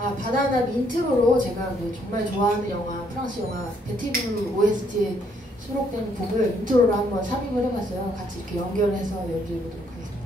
아 바나나 intro로 제가 그 정말 좋아하는 영화 프랑스 영화 베티 블루 OST에 수록된 곡을 intro로 한번 삽입을 해봤어요. 같이 이렇게 연결해서 연주해 보도록 하겠습니다.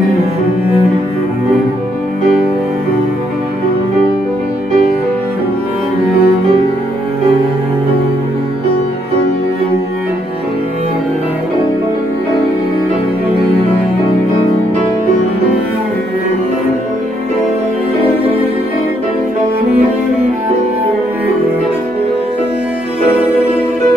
you.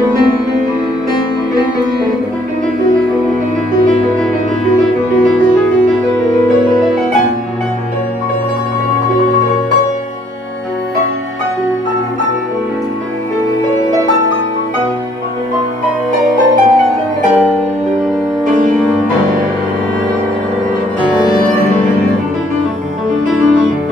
Thank you.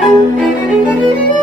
Música